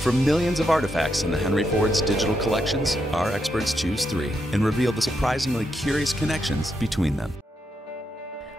From millions of artifacts in the Henry Ford's digital collections, our experts choose three and reveal the surprisingly curious connections between them.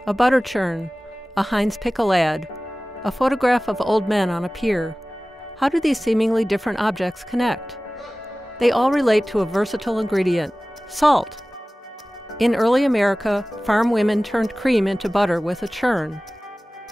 A butter churn, a Heinz pickle ad, a photograph of old men on a pier. How do these seemingly different objects connect? They all relate to a versatile ingredient salt. In early America, farm women turned cream into butter with a churn.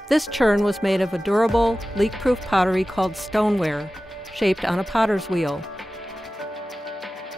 This churn was made of a durable, leak proof pottery called stoneware, shaped on a potter's wheel.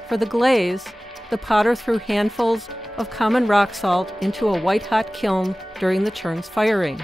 For the glaze, the potter threw handfuls of common rock salt into a white hot kiln during the churn's firing.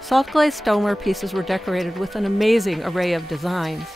Salt glazed stoneware pieces were decorated with an amazing array of designs.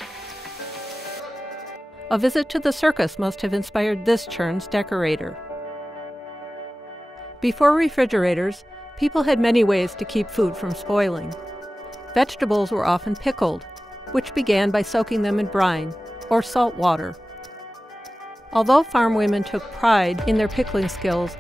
A visit to the circus must have inspired this churn's decorator. Before refrigerators, people had many ways to keep food from spoiling. Vegetables were often pickled, which began by soaking them in brine or salt water. Although farm women took pride in their pickling skills,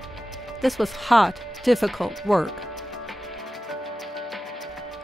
this was hot, difficult work.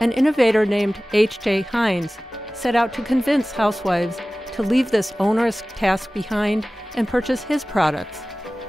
An innovator named H.J. Heinz set out to convince housewives to leave this onerous task behind and purchase his products,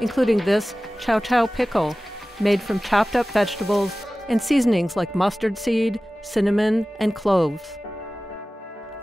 including this chow chow pickle made from chopped up vegetables and seasonings like mustard seed, cinnamon, and cloves.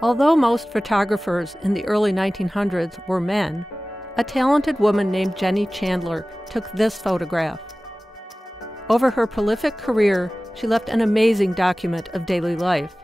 Although most photographers in the early 1900s were men, a talented woman named Jenny Chandler took this photograph. Over her prolific career, she left an amazing document of daily life.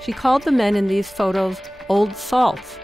She called the men in these photos old salts,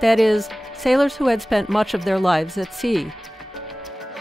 that is, sailors who had spent much of their lives at sea.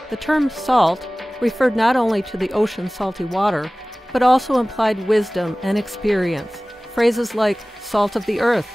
The term salt referred not only to the ocean's salty water, but also implied wisdom and experience. Phrases like salt of the earth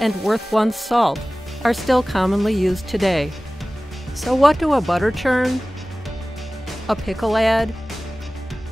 and worth one's salt are still commonly used today. So, what do a butter churn, a pickle ad,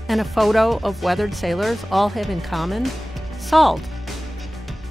and a photo of weathered sailors all have in common? Salt.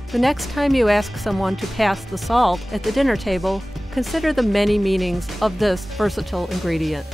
The next time you ask someone to pass the salt at the dinner table, consider the many meanings of this versatile ingredient.